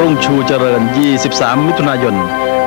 รุ่งชูเจริญ 23 มิถุนายน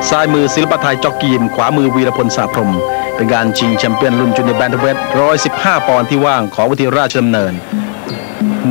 ซ้ายมือศิลปไทยจ็อกกีม ขวามือวีรพลสาพรม เป็นการชิงแชมเปี้ยนรุ่น junior bantamweight 115 ปอนด์ที่ว่างของเวทีราชดำเนิน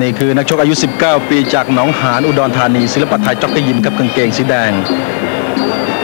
นี่คือนักชกอายุ 19 ปีจากหนองหานอุดรธานี ศิลปไทยจ็อกกีมกับกางเกงสีแดง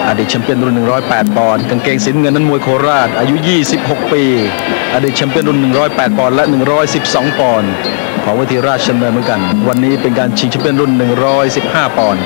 อดีตแชมเปี้ยนรุ่น 108 ปอนด์กางเกงสีเงินนั้นมวยโคราช อายุ 26 ปี อดีตแชมเปี้ยนรุ่น 108 ปอนด์และ 112 ปอนด์ของวิทยาราชดำเนินเหมือนกัน วันนี้เป็นการชิงแชมเปี้ยนรุ่น 115 ปอนด์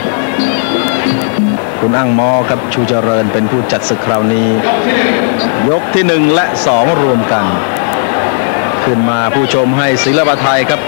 คุณอั้งมอครับชูเจริญเป็นผู้จัดศึกคราวนี้ ยกที่ 1 และ 2 รวมกัน ขึ้นมาผู้ชมให้ศิลปะไทยครับ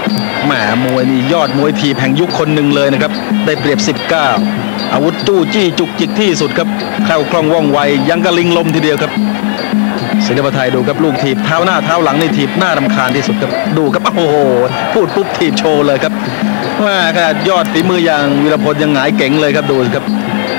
แหมมวยนี่ยอดมวยทีแห่งยุคคนหนึ่งเลยนะครับ ได้เปรียบ 19 อาวุธตู้จี้จุกจิกที่สุดครับเข้าคล่องว่องไวยังกระลิงลมทีเดียวครับศิลปไทยดูครับลูกถีบเท้าหน้าเท้าหลังนี่ถีบหน้ารำคาญที่สุดครับดูครับโอ้โหพูดปุ๊บถีบโชว์เลยครับว่าขนาดยอดฝีมืออย่างวีรพลยังหงายเก๋งเลยครับดูครับ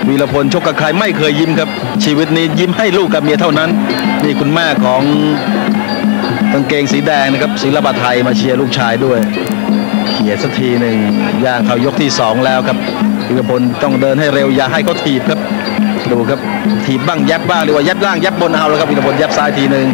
วีรพลชกกับใครไม่เคยยิ้มครับ ชีวิตนี้ยิ้มให้ลูกกับเมียเท่านั้น นี่คุณแม่ของกางเกงสีแดงนะครับศิลปะไทยมาเชียร์ลูกชายด้วย เขี่ยสักทีหนึ่งย่างเขายกที่สองแล้วครับ วีรพลต้องเดินให้เร็วอย่าให้เขาถีบครับดูครับถีบบ้างยับบ้างหรือว่ายับล่างยับบนเอาแล้วครับวีรพลยับซ้ายทีหนึ่ง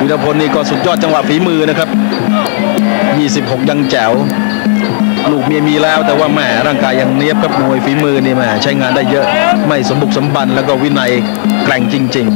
วีรพลนี่ก็สุดยอดจังหวะฝีมือนะครับ 26 ยังแจ๋วลูกเมียมีแล้วแต่ว่าแหมร่างกายยังเนียบกับมวยฝีมือนี่แหมใช้งานได้เยอะไม่สมบุกสมบันแล้วก็วินัยแกร่งจริง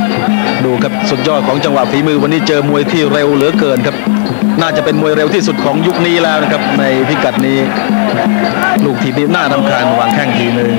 ๆ ดูครับสุดยอดของจังหวะฝีมือวันนี้เจอมวยที่เร็วเหลือเกินครับ น่าจะเป็นมวยเร็วที่สุดของยุคนี้แล้วนะครับ ในพิกัดนี้ ลูกทีนี้หน้าทำคานวางแข้งทีหนึ่ง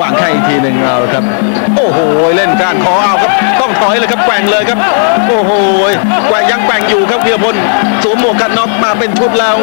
วางแข้งอีกทีหนึ่งเอาครับ โอ้โหเล่นกานคอเอาครับ ต้องถอยเลยครับแกว่งเลยครับ โอ้โหแกว่งยังแกว่งอยู่ครับเพียพลสวมหมวกกันน็อกมาเป็นชุดแล้ว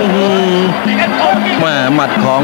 มาหมัดของ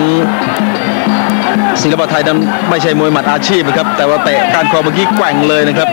ศิลปะไทยนั้นไม่ใช่มวยหมัดอาชีพนะครับ แต่ว่าเตะกานคอเมื่อกี้แกว่งเลยนะครับ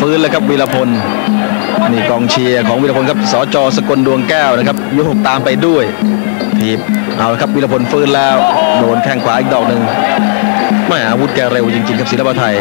ฟื้นเลยครับวีรพล นี่กองเชียร์ของวีรพลครับสจสกลดวงแก้วนะครับยกหกตามไปด้วยทีบเอาละครับวีรพลฟื้นแล้วโดนแข้งขวาอีกดอกหนึ่งแม่อาวุธแกเร็วจริงๆครับศิลปะไทย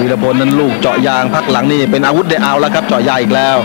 วีรพลนั้นลูกเจาะยางพักหลังนี่เป็นอาวุธได้เอาแล้วครับเจาะยางอีกแล้ว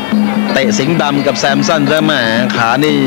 เตะสิงห์ดำกับแซมสันแล้วแหมขานี่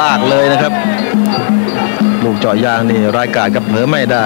ลากเลยนะครับ ลูกเจาะยางนี่รายการกับเผลอไม่ได้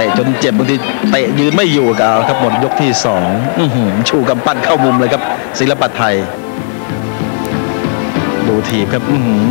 ตะจนเจ็บบางทีเตะยืนไม่อยู่กับเอาครับหมดยกที่สองอชูกำปั้นเข้ามุมเลยครับ ศิลปะไทย ดูถีบครับ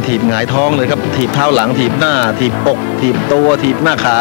ถีบหงายท้องเลยครับ ถีบเท้าหลังถีบหน้า ถีบอกถีบตัวถีบหน้าขา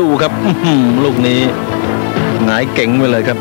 ดูครับลูกนี้หงายเก่งไปเลยครับ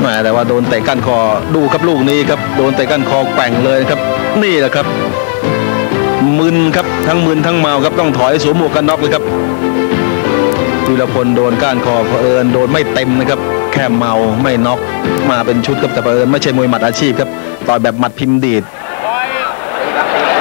แหมแต่ว่าโดนเตะก้านคอดูครับลูกนี้ครับโดนเตะก้านคอแกว่งเลยครับ นี่แหละครับมึนครับทั้งมึนทั้งเมาครับต้องถอยสวมหมวกกันน็อกเลยครับ วีรพลโดนก้านคอเผอิญโดนไม่เต็มนะครับแค่เมาไม่น็อกมาเป็นชุดครับแต่เผอิญไม่ใช่มวยหมัดอาชีพครับต่อยแบบหมัดพิมพ์ดีด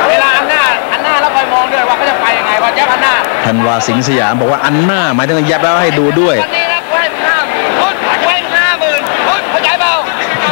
เวลาอันหน้าอันหน้าแล้วคอยมองด้วยว่าเขาจะไปยังไงว่าแจ๊บอันหน้าธันวาสิงห์สยามบอกว่าอันหน้าหมายถึงแยบแล้วให้ดูด้วยวันนี้นะไว้ห้าหมื่นพุทธไว้ห้าหมื่นพุทธเข้าใจเปล่า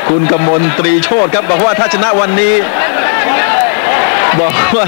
คุณกมลตรีโชตครับบอกว่าถ้าชนะวันนี้ บอกว่า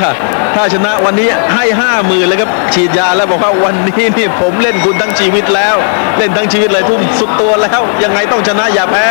ถ้าชนะวันนี้ให้ห้าหมื่นเลยครับฉีดยาแล้วบอกว่าวันนี้นี่ผมเล่นคุณทั้งชีวิตแล้ว เล่นทั้งชีวิตเลยทุ่มสุดตัวแล้ว ยังไงต้องชนะอย่าแพ้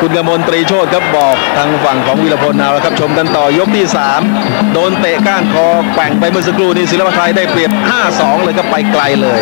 คุณกมลตรีโชตครับบอกทางฝั่งของวีรพลเอาละครับชมกันต่อยกที่ 3 โดนเตะก้านคอแกว่งไปเมื่อสักครู่นี้ศิลปะไทยได้เปรียบ 5-2 เลยครับไปไกลเลย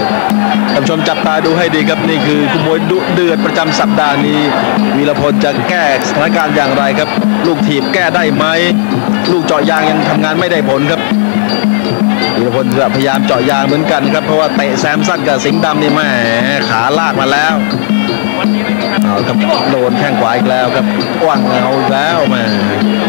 ท่านชมจับตาดูให้ดีครับนี่คือคุณมวยดุเดือดประจำสัปดาห์นี้วีรพลจะแก้สถานการณ์อย่างไรครับ ลูกถีบแก้ได้ไหมลูกเจาะยางยังทำงานไม่ได้ผลครับวีรพลพยายามเจาะยางเหมือนกันครับเพราะว่าเตะแซมสั้นกับสิงห์ดำนี่แหมขาลากมาแล้วเอาครับโดนแข้งขวาอีกแล้วครับกว้างเอาแล้วแหม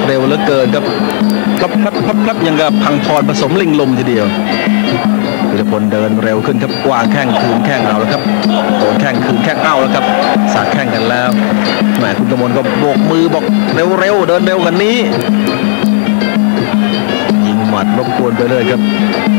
เร็วเหลือเกินครับพลับพลับพลับพลับยังกับพังพรผสมลิงลมทีเดียววีรพลเดินเร็วขึ้นครับกวางแข้งคืนแข้งเอาแล้วครับโดนแข้งคืนแข้งเอาแล้วครับสาดแข้งกันแล้วแหมคุณกมลก็โบกมือบอกเร็วๆเดินเร็วกันนี้ ยิงหมัดรบกวนไปเลยครับ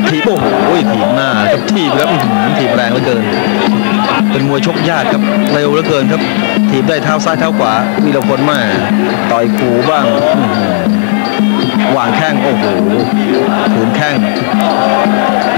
ทีบโอ้โหถีหน้าครับทีบครับอื้อหือถีแรงเหลือเกิน เป็นมวยชกยากครับเร็วเหลือเกินครับถีได้เท้าซ้ายเท้าขวาวีรพลมาต่อยขู่บ้างวางแข้งโอ้โหขืนแข้ง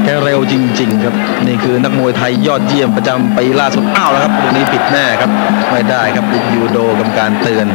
แกเร็วจริง ๆ ครับ นี่คือนักมวยไทยยอดเยี่ยมประจำปีล่าสุดอ้าวแล้วครับตรงนี้ผิดแน่ครับ ไม่ได้ครับยูโดกรรมการเตือน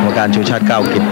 กรรมการชูชาติเก้าวกิจ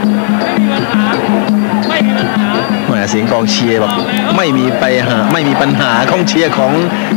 เสียงกองเชียร์แบบไม่มีไปหาไม่มีปัญหากองเชียร์ของ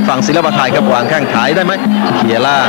ฝั่งศิลปะไทยครับวางแข้งขายได้ไหมเขียล่าง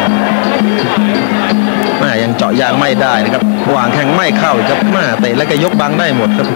แม่ยังเจาะยางไม่ได้นะครับวางแข้งไม่เข้าครับแม่เตะแล้วก็ยกบังได้หมดครับ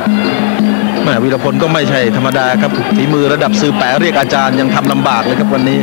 แม่วีรพลก็ไม่ใช่ธรรมดาครับฝีมือระดับซื้อแปะเรียกอาจารย์ยังทำลำบากเลยครับวันนี้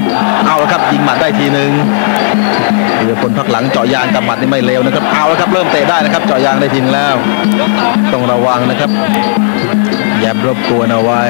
เอาละครับยิงหมัดได้ทีหนึ่งวีรพลพักหลังเจาะยางกับหมัดนี่ไม่เลวนะครับเอาละครับเริ่มเตะได้นะครับเจาะยางได้ทีนึงแล้ว ต้องระวังนะครับ ยบรบกวนเอาไว้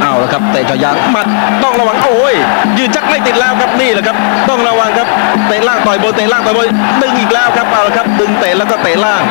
เอาละครับเตะเจาะยางมัดต้องระวังโอ้ยยืนจักไม่ติดแล้วครับนี่แหละครับ ต้องระวังครับเตะล่างต่อยบนเตะล่างต่อยบนดึงอีกแล้วครับเอาละครับ ดึงเตะแล้วก็เตะล่าง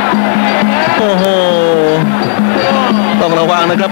โอ้โหต้องระวังนะครับ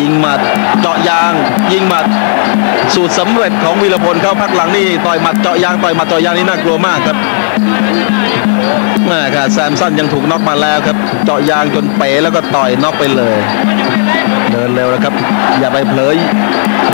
ยิงหมัดเจาะยาง ยิงหมัด สูตรสำเร็จของวีรพลเข้าพักหลังนี่ต่อยหมัดเจาะยางต่อยหมัดเจาะยางนี่น่ากลัวมากครับแม่ค่ะแซมสันยังถูกน็อกมาแล้วครับ เจาะยางจนเป๋แล้วก็ต่อยน็อกไปเลย เดินเร็วนะครับ อย่าไปเผลอ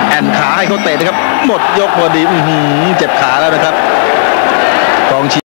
แอนขาให้เขาเตะนะครับ หมดยกพอดีอื้อหือเจ็บขาแล้วนะครับ